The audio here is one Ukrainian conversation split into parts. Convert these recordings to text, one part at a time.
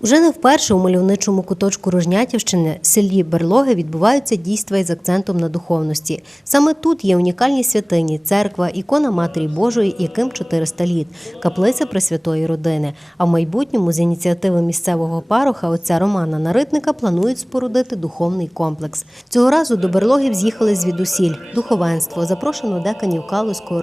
Уже не вперше у мальовничому куточку Рожнятівщини, селі Берлоги, відбуваються дійства із акцентом на духовності. Саме тут є унікальні святині, церква, ікона Матері Божої, яким 400 літ, каплиця Пресвятої родини. А в майбутньому з ініціативи місцевого пароха отця Романа Наритника планують спорудити духовний комплекс. Цього разу до Берлогів з'їхали звідусіль духовенство, запрошено деканів Калузького,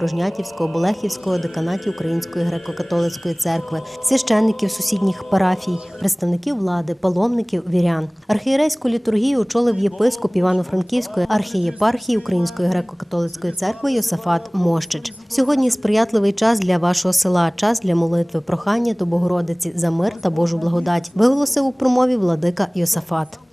Рожнятівського, Болехівського деканатів Української греко-католицької церкви, священників сусідніх парафій, представників влади, паломників, вірян. Архієрейську літургію очолив єпископ Івано-Франківської архієпархії Української греко-католицької церкви Йосафат Мощич. Сьогодні сприятливий час для вашого села, час для молитви, прохання до Богородиці за мир та Божу благодать, виголосив у промові владика Йосафат.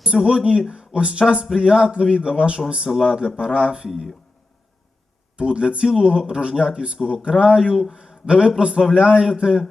Сьогодні ось час приятливий для вашого села, для парафії, тут для цілого Рожнятівського краю, де ви прославляєте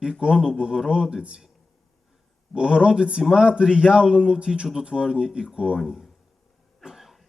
ікону Богородиці. Богородиці Матері явлену в тій чудотворній іконі.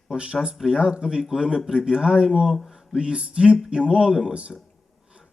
Ось час приятливий, коли ми прибігаємо до її стіп і молимося.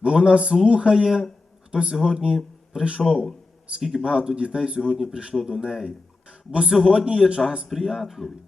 Бо вона слухає, хто сьогодні прийшов, скільки багато дітей сьогодні прийшло до неї. Бо сьогодні є час приятливий.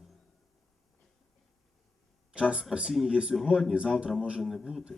Час спасіння є сьогодні, завтра може не бути.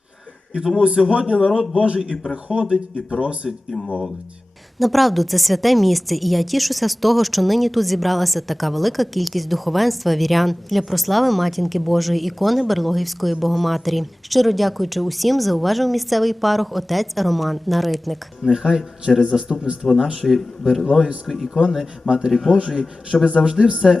І тому сьогодні народ Божий і приходить, і просить, і молить. Направду це святе місце, і я тішуся з того, що нині тут зібралася така велика кількість духовенства вірян для прослави матінки Божої ікони Берлогівської Богоматері. Щиро дякуючи усім, зауважив місцевий парох отець Роман Наритник. Нехай через заступництво нашої берлогівської ікони Матері Божої, щоб завжди все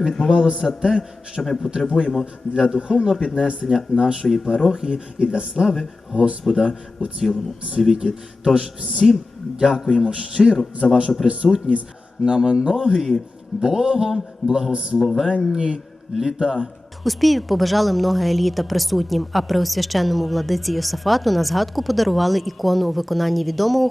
відбувалося те, що ми потребуємо для духовного піднесення нашої парохії і для слави Господа у цілому світі. Тож всім дякуємо щиро за вашу присутність на многії Богом благословенні літа. У співі побажали много еліта присутнім, а при освященному владиці Йосафату на згадку подарували ікону у виконанні відомого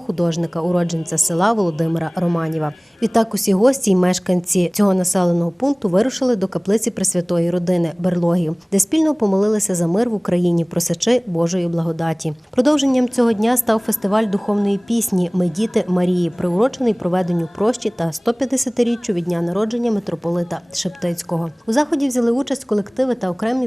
художника, уродженця села Володимира Романєва. Відтак усі гості й мешканці цього населеного пункту вирушили до каплиці Пресвятої родини Берлогів, де спільно помолилися за мир в Україні, просячи Божої благодаті. Продовженням цього дня став фестиваль духовної пісні Ми діти Марії, приурочений проведенню прощі та 150-річчю від дня народження митрополита Шептицького. У заході взяли участь колективи та окремі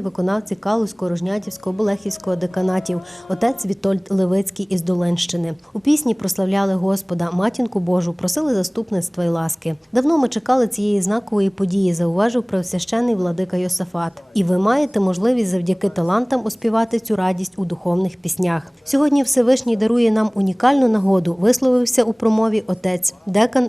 виконавці Калузького, Рожнятівського, Болехівського деканатів, отець Вітольд Левицький із Долинщини. У пісні прославляли Господа, матінку Божу, просили заступництва й ласки. Давно ми чекали цієї знакової події, зауважив преосвящений владика Йосафат. І ви маєте можливість завдяки талантам оспівати цю радість у духовних піснях. Сьогодні Всевишній дарує нам унікальну нагоду, висловився у промові отець, декан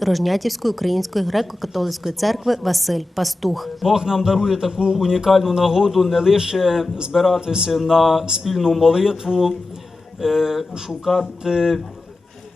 Рожнятівської української греко-католицької церкви Василь Пастух. Бог нам дарує таку унікальну нагоду не лише збиратися на спільну молитву, е, шукати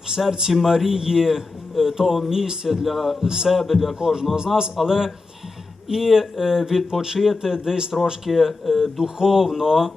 в серці Марії е, того місця для себе, для кожного з нас, але і е, відпочити десь трошки духовно,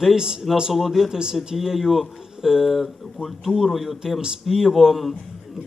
десь насолодитися тією культурою, тим співом,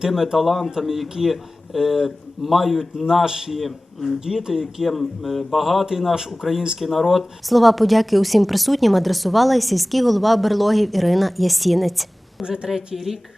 тими талантами, які е, мають наші діти, яким е, багатий наш український народ. Слова подяки усім присутнім адресувала й сільський голова Берлогів Ірина Ясінець. Уже третій рік.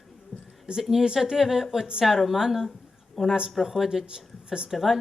З ініціативи отця Романа у нас проходить фестиваль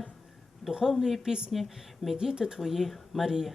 духовної пісні Ми діти твої Марія.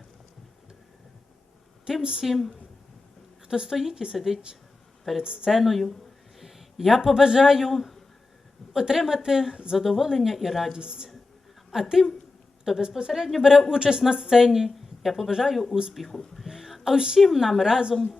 Тим всім, хто стоїть і сидить перед сценою, я побажаю отримати задоволення і радість. А тим, хто безпосередньо бере участь на сцені, я побажаю успіху. А всім нам разом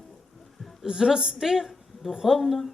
зрости духовно,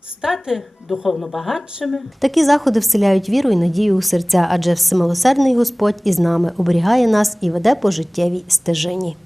стати духовно багатшими. Такі заходи вселяють віру і надію у серця, адже всемилосердний Господь із нами оберігає нас і веде по життєвій стежині.